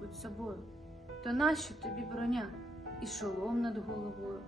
будь собою. То нащо тобі броня і шолом над головою?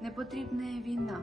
Непотрібна є війна,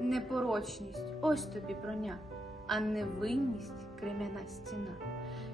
непорочність, ось тобі броня, а невинність крем'яна стіна.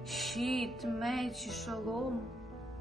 Щит, меч і шолом,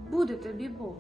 буде тобі Бог.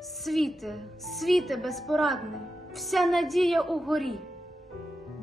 Світе, світе безпорадне, вся надія угорі.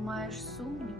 Маєш сумнів,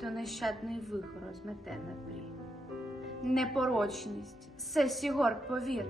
то нещадний вихор розмете на прі. Непорочність, все сігор повір,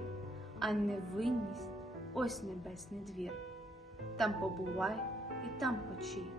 а невинність ось небесний двір. Там побувай і там почий.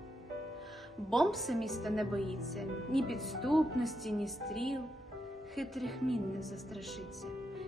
Бомб все місто не боїться, ні підступності, ні стріл, хитрих мін не застрашиться,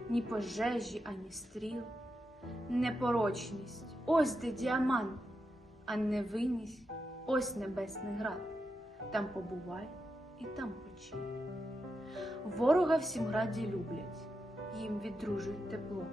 ні пожежі, ані стріл. Непорочність, ось де діамант, а невинність, ось небесний град. Там побувай і там почий. Ворога всім раді люблять, їм віддружують тепло,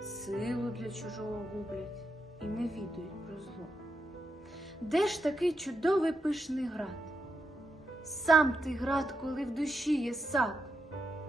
силу для чужого гублять і не відають про зло. Де ж такий чудовий пишний град? Сам ти град, коли в душі є сад,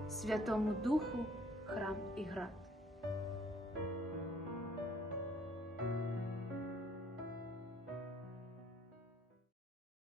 Святому Духу храм і град.